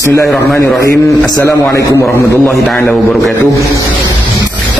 Bismillahirrahmanirrahim. Assalamualaikum warahmatullahi taala wabarakatuh.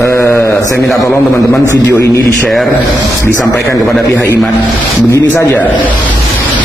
Uh, Saya minta tolong teman-teman video ini di share Disampaikan kepada pihak imat Begini saja.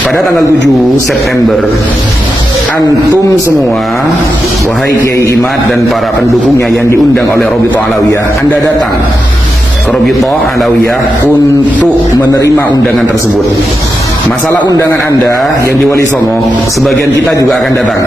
Pada tanggal 7 September Antum semua Wahai Kiai Imat dan para pendukungnya Yang diundang oleh Robito Alawiyah Anda datang ke Robito Alawiyah Untuk menerima undangan tersebut Masalah undangan Anda yang di Wali Songo, sebagian kita juga akan datang.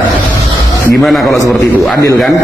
Gimana kalau seperti itu? Adil kan?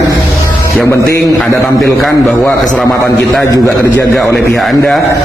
Yang penting Anda tampilkan bahwa keselamatan kita juga terjaga oleh pihak Anda.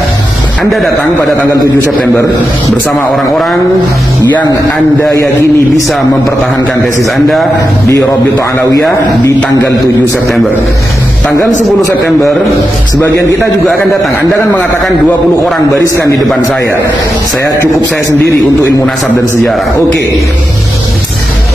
Anda datang pada tanggal 7 September bersama orang-orang yang Anda yakini bisa mempertahankan tesis Anda di Robito Alawiyah di tanggal 7 September. Tanggal 10 September, sebagian kita juga akan datang. Anda kan mengatakan 20 orang bariskan di depan saya. Saya cukup saya sendiri untuk ilmu nasab dan sejarah. Oke.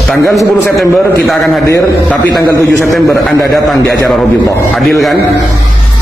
Tanggal 10 September kita akan hadir, tapi tanggal 7 September Anda datang di acara Robito. Adil kan?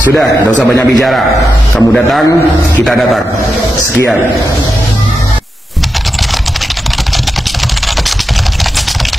Sudah, tidak usah banyak bicara. Kamu datang, kita datang. Sekian.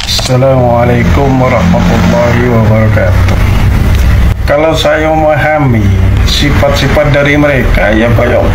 Assalamualaikum warahmatullahi wabarakatuh kalau saya memahami sifat-sifat dari mereka ya Pak Yom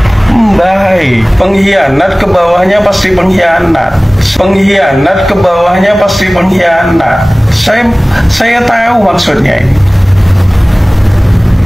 baik. Pengkhianat ke bawahnya pasti pengkhianat. Pengkhianat ke bawahnya pasti pengkhianat. Saya saya tahu maksudnya ini.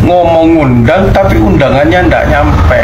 Ngomong undang tapi undangannya tidak nyampe.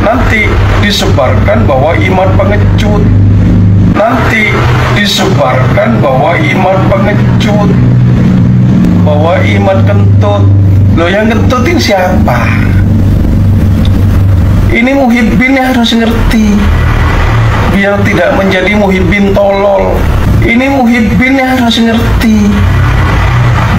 Nanti disebarkan bahwa iman pengecut. Nanti disebarkan bahwa iman pengecut bawa iman kentut. Lo yang kentutin siapa? Ini muhibbin harus ngerti. Biar tidak menjadi muhibbin tolol. Ini muhibbin harus ngerti.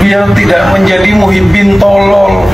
Biar tidak menjadi muhibbin tolol.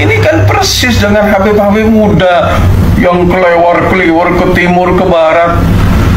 Ini kan persis dengan Habib-Habib muda yang kelewar-kelewar ke timur ke barat.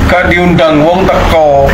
Gak diundang wong teko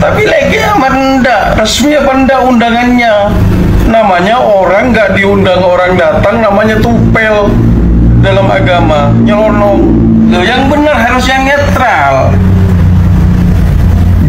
tapi lagi amat ndak? Resmi apa ndak undangannya? Namanya orang nggak diundang orang datang namanya tupel dalam agama nyelonong. Loh, yang benar harus yang netral.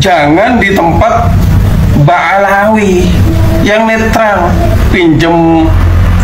Jangan di tempat Ba'alawi yang netral. Pinjem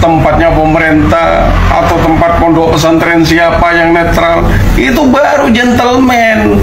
tempatnya pemerintah atau tempat pondok pesantren siapa yang netral. Itu baru gentleman.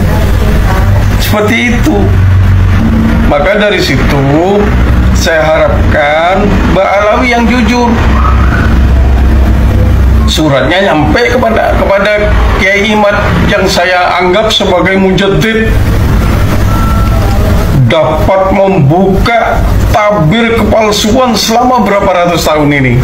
Seperti itu maka dari situ saya harapkan Mbak Alawi yang jujur. Suratnya nyampe kepada kepada Kiai Imat yang saya anggap sebagai mujaddid dapat membuka tabir kepalsuan selama berapa ratus tahun ini.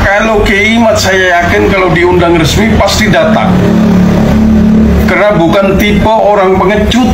Kalau Kiai Imat saya yakin kalau diundang resmi pasti datang. Karena bukan tipe orang pengecut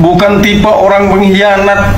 bukan tipe orang pengkhianat.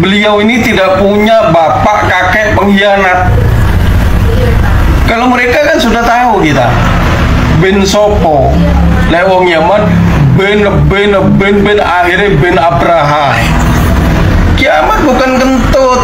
Beliau ini tidak punya bapak kakek pengkhianat. Kalau mereka kan sudah tahu kita. Ben Sopo, Lewong Yaman, Ben Ben Ben Ben akhirnya Ben Abraha. Kiamat bukan kentut.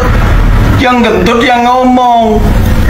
Yang kentut yang ngomong.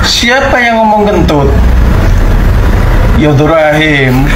Siapa yang ngomong kentut? Yodurahim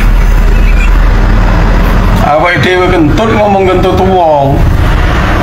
awake dhewe kentut ngomong kentut wong.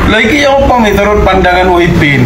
Lagi apa menurut pandangan Muhyiddin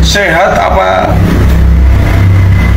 sehat apa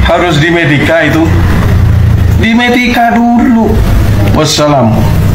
harus di medika itu? Di medika dulu. Wassalamu